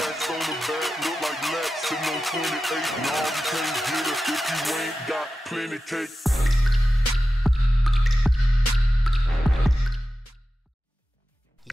stacks on the back, look like Max sitting on 28. No, you can't get it if you ain't got plenty cake.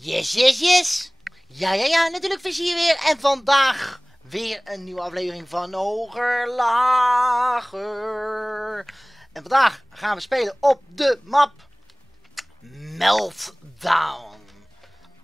Yes, yes, yes. Ja, ja, ja, natuurlijk vis hier weer. En vandaag weer een nieuwe aflevering van Hoger Lager. En vandaag gaan we spelen op de map Meltdown.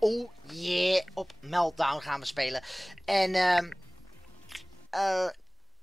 Oh yeah, op Meltdown gaan we spelen. En ehm eh,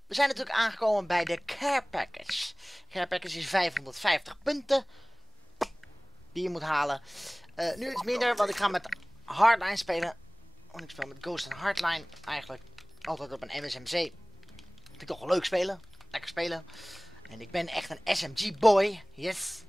we zijn natuurlijk aangekomen bij de Care Package. Care Package is 550 punten die je moet halen. Eh, nu iets minder, want ik ga met Hardline spelen. Want ik speel met Ghost en Hardline eigenlijk altijd op een MSMC. Vind ik toch wel leuk spelen. Lekker spelen. En ik ben echt een SMG boy. Yes.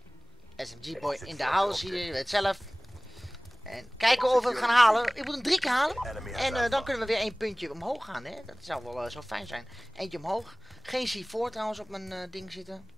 SMG boy in de house hier, je weet zelf. En kijken of we het gaan halen. Ik moet hem drie keer halen. En eh, dan kunnen we weer één puntje omhoog gaan. Hè? Dat zou wel eh, zo fijn zijn. Eentje omhoog. Geen C4 trouwens op mijn eh, ding zitten.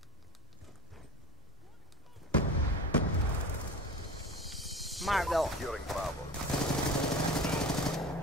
Maar wel.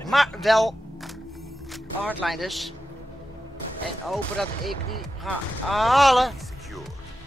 Maar wel. Hardline dus. En hopen dat ik die ga halen.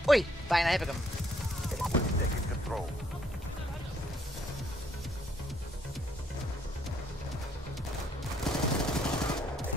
Oei, bijna heb ik hem.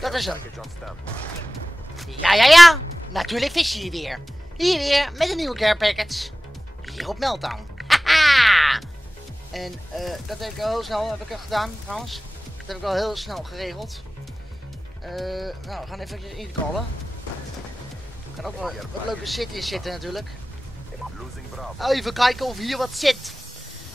Dat is hem. Ja, ja, ja. Natuurlijk vis je hier weer. Hier weer met een nieuwe care package. Hier op Meltdown. Haha. En eh, dat heb ik al heel snel heb ik al gedaan trouwens. Dat heb ik al heel snel geregeld. Eh, nou, we gaan even inkallen. Er kan ook wel wat leuke cities zitten natuurlijk. Even kijken of hier wat zit.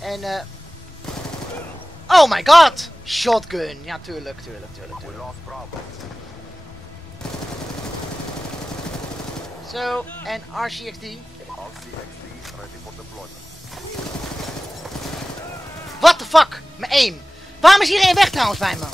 En eh. Oh my god! Shotgun! Ja, tuurlijk, tuurlijk, tuurlijk. Zo, en RCXD. What the fuck? Mijn aim. Waarom is iedereen weg trouwens bij me?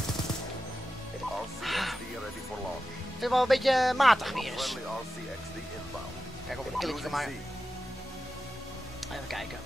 Ik vind wel een beetje matig weer eens. Kijk of ik een maken. Even kijken.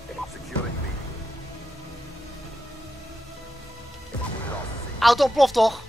Auto ontploft toch?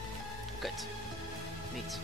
Kut. Niet.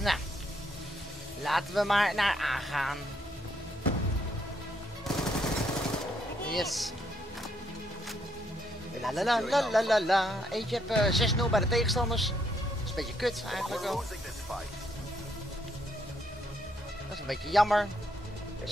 Nou. Laten we maar naar A gaan. Yes. La la la la la la la. Eentje heb uh, 6-0 bij de tegenstanders. Dat is een beetje kut eigenlijk wel. Dat is een beetje jammer. 7-0.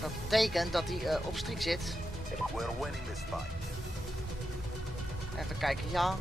Dat betekent dat hij uh, op strik zit. Even kijken, ja.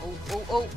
Oh, oh, oh.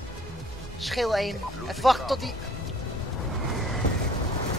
Schil 1. Even wachten tot die...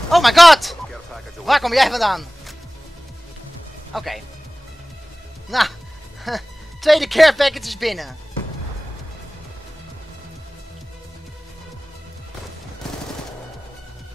Oh my god! Waar kom jij vandaan? Oké. Okay. Nou. Tweede care package is binnen.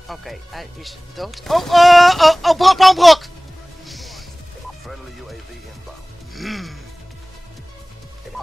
Oké, okay, hij is dood. Oh, oh, oh, oh, brok, brok, brok! Friendly UAV inbound. Hmm.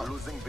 Losing B.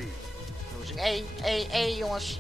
Losing E, E, E, jongens.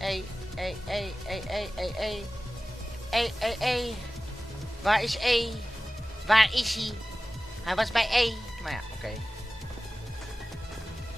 E, E, E, E, E, E, E. E, E, E. Waar is E? Waar is hij? Hij was bij E. Maar ja, oké. Okay.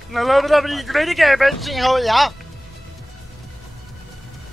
Nou, laten we dat niet tweede keer hebben. Ja.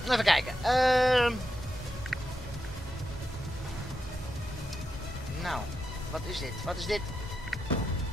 Even kijken. Uh... Nou, wat is dit? Wat is dit?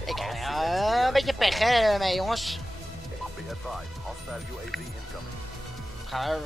Ik krijg uh, een beetje pech hè, mee jongens. Ga.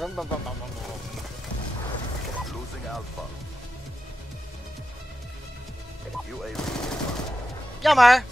Losing Alpha. UAV Jammer.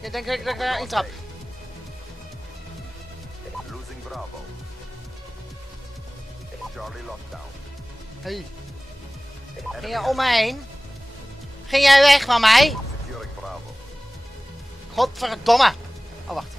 Ik denk dat ik daar intrap. Losing Bravo. Charlie lockdown. Hey. Ging je om mij heen? Ging jij weg van mij? Godverdomme. Oh, wacht.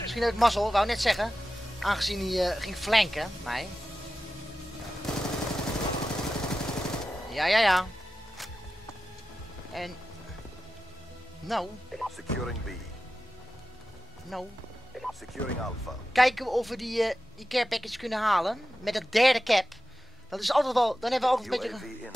Misschien heb ik mazzel, wou net zeggen. Aangezien hij uh, ging flanken, mij. Ja, ja, ja. En... Nou. Securing B. nou. Securing Alpha. Kijken we of we die, eh, die care package kunnen halen. Met een derde cap. Dat is altijd wel, dan hebben we altijd een beetje...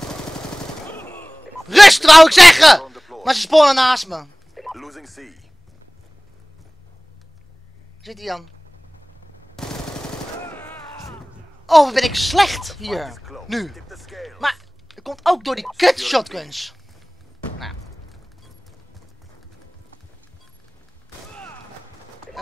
Rust wou ik zeggen! Maar ze spawnen naast me. Losing C. Zit hij dan? Oh, wat ben ik slecht hier. Nu. Maar het komt ook door die kut shotguns. Nou.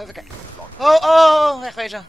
Even kijken. Oh, oh, wegwezen.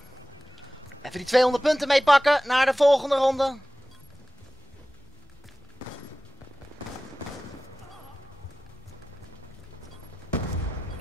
Even die 200 punten meepakken naar de volgende ronde.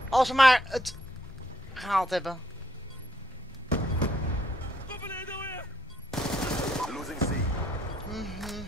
Als we maar het gehaald hebben. Losing C. Mhm.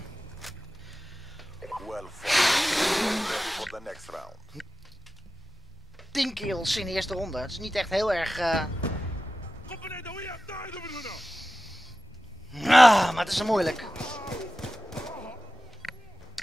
Well fought. Ready for the next round. 10 kills in de eerste ronde. Het is niet echt heel erg. eh, Ah, maar het is zo moeilijk.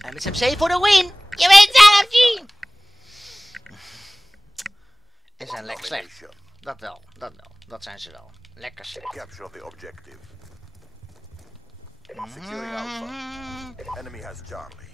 En met MC voor de win! Je weet zelf niet! En ze zijn lekker slecht. Dat wel, dat wel. Dat zijn ze wel. Lekker slecht. Capture the objective. Securing Alpha. Enemy has Charlie.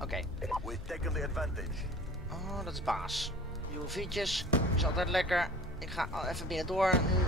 Oké. We've taken the advantage. Oh, dat is baas. UV'tjes is altijd lekker. Ik ga al even binnendoor nu.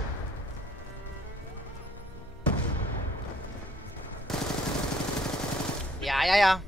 Ja, ja, ja.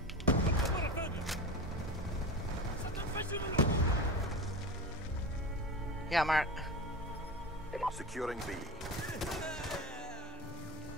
Ja, maar... Securing B.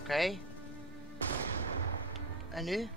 Oké. En nu?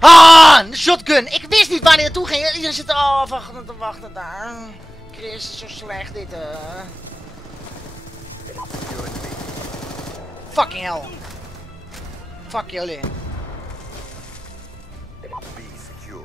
Ah, een shotgun. Ik wist niet waar hij naartoe ging. Iedereen zit al wachten te wachten daar. Chris, zo slecht dit. eh. Securing B. Fucking hell. Fuck jullie.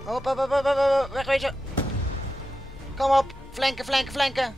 Hop, hop, hop, hop, hop. Wegwezen. Kom op. Flanken, flanken, flanken.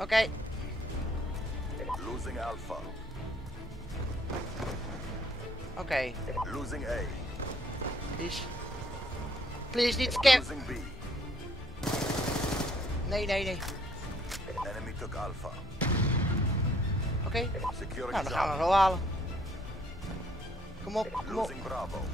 Oké. Losing Alpha. Oké. Losing A. Please. Please, niet scam. Nee, nee, nee. Enemy took Alpha. Oké. Nou, dan gaan we wel halen. Kom op, kom op. Losing Bravo.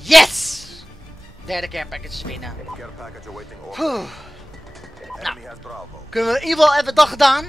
Yes! Derde care package winnen. Care package awaiting order. Bravo. Kunnen we in ieder geval even dat gedaan.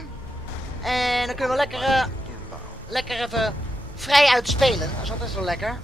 En dan kunnen we lekker, Inbound. lekker even vrij uitspelen. Dat is altijd zo lekker.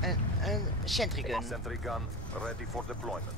En een sentry gun. Sentry gun ready for deployment.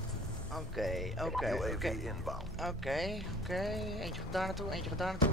Oké, oké, oké. Oké, oké. Eentje gaat daar naartoe, eentje gaat daar naartoe.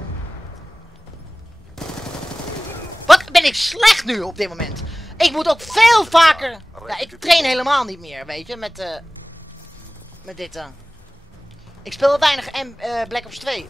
Wat ben ik slecht nu op dit moment? Ik moet ook veel vaker... Ja, ik train helemaal niet meer, weet je, met, eh met dit. eh. Ik speel weinig M eh, Black Ops 2.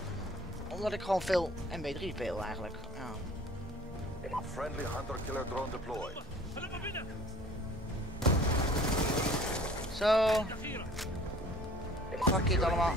Omdat ik gewoon veel MB3 speel eigenlijk. Ja. Friendly hunter-killer drone deployed. Zo. Fuck it allemaal.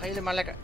Jullie maar lekker.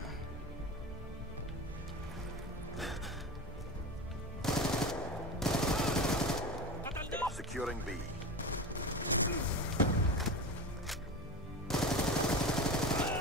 Securing B.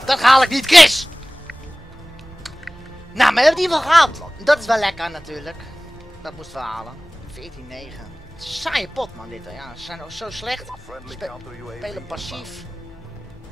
Dat haal ik niet, Chris! Maar we hebben het in ieder geval gehaald. Dat is wel lekker natuurlijk. Dat moesten we halen. 14-9. Het is een saaie pot, man, dit. hè. Ja, ze zijn ook zo slecht. Spe- spelen passief.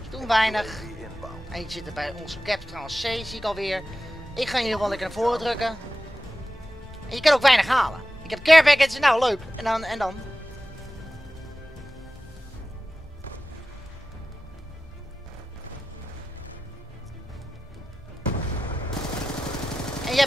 doen weinig. Eentje zit er bij onze cap trouwens C, zie ik alweer. Ik ga in ieder geval lekker naar voren drukken. En je kan ook weinig halen. Ik heb care package, nou leuk. En dan, en dan.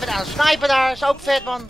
En jij bent aan het snipen daar, is ook vet man.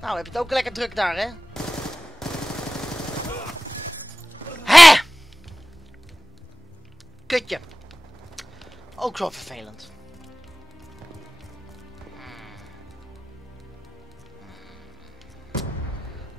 Nou, heb je het ook lekker druk daar, hè? Hè? Kutje. Ook zo vervelend.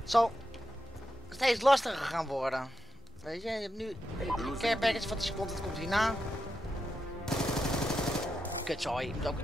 Het zal steeds lastiger gaan worden. Weet je, je hebt nu care package van de seconde, dat komt hierna. Kutzooi, je moet ook...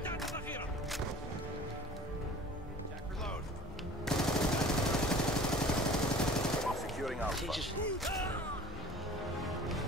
Jezus.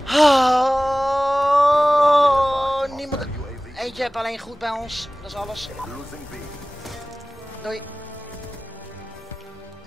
Oh, niemand... Eentje heb alleen goed bij ons. Dat is alles. Doei.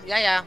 Ja, ja.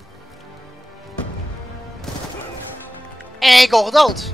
En ik al gedood.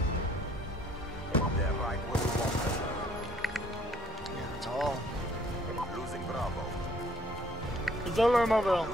Ja, zal allemaal wel.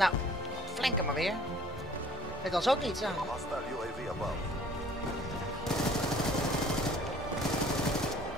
Nou, flanken maar weer. Dit was ook niet, ja. Above.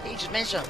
Jezus, mensen.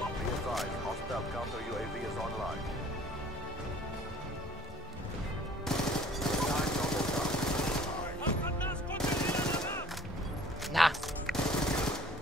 Nou.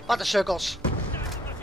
Wat een sukkels.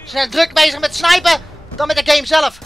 Ze zijn druk bezig met snipen dan met de game zelf.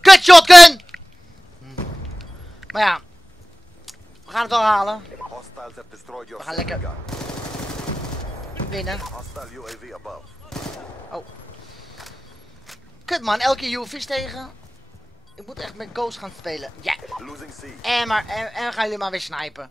Kut shotgun! Maar ja. We gaan het wel halen. We gaan lekker-. Winnen. Oh. Kut man, elke keer UFV's tegen. Ik moet echt met Ghost gaan spelen. Ja. En, maar, en, en gaan jullie maar weer snipen.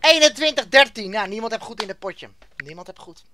21, 13. Nou, niemand heeft goed in het potje. Niemand heeft goed.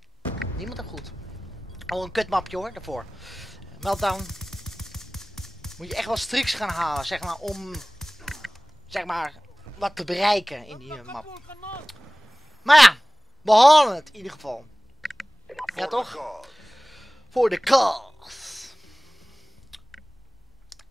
Niemand heeft goed. Oh, een kutmapje hoor, daarvoor. Meltdown. Moet je echt wel striks gaan halen, zeg maar, om... Zeg maar, wat te bereiken in die eh, map. Maar ja, we halen het in ieder geval. Ja, toch? Voor de cause.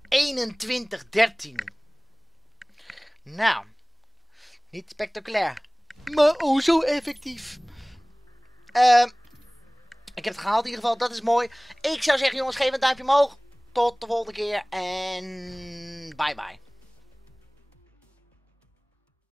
21, 13. Nou, niet spectaculair. Maar oh zo effectief. Ehm, ik heb het gehaald in ieder geval, dat is mooi. Ik zou zeggen jongens, geef een duimpje omhoog. Tot de volgende keer en bye bye.